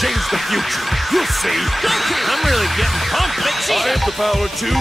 change the future. You'll see. I'm really getting pumped. I have the power too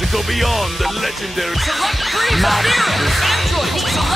to go beyond the legendary. Select Frieza! Beerus! Android!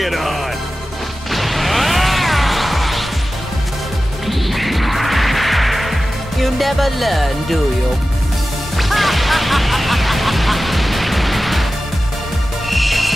Bring it on. You never learn, do you?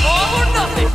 All or nothing!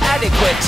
Adequate.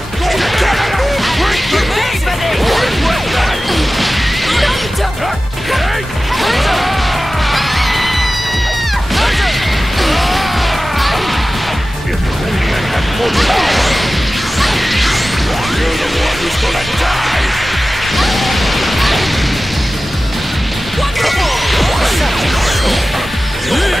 Yeah.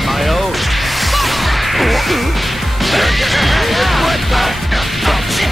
On my own.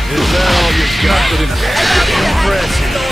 Is that all you've got? Good enough.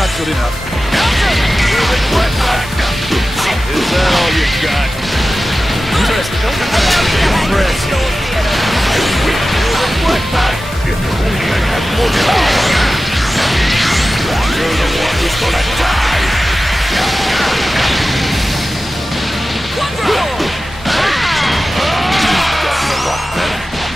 Not good enough. Is that all you got?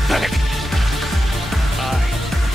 Pathetic. I,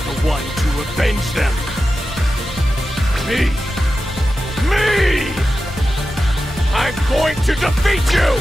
the one to avenge them. Me. Me! I'm going to defeat you!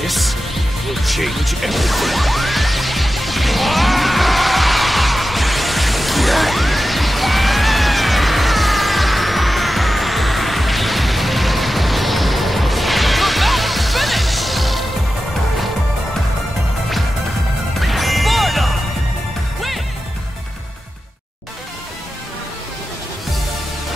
This will change everything.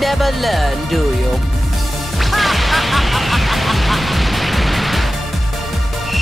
Never learn, do you?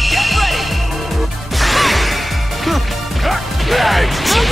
Get ready! Too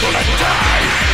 till I die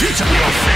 フュー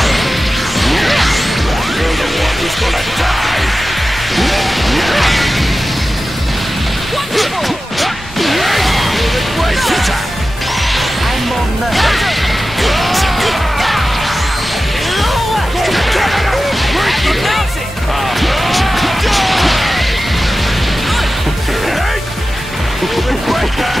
Regret that!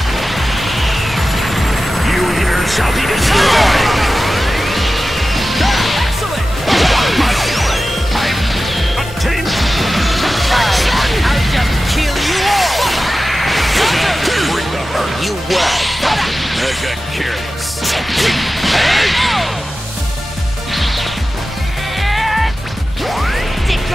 You here shall be destroyed! Excellent! I've attained I'll just kill you all! bring the hurt! You got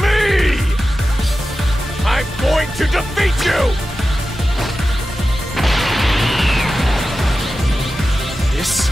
Me! I'm going to defeat you! This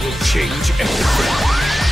will change everything.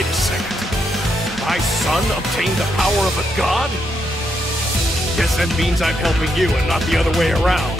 Wait a second. My son obtained the power of a god? Guess that means I'm helping you and not the other way around.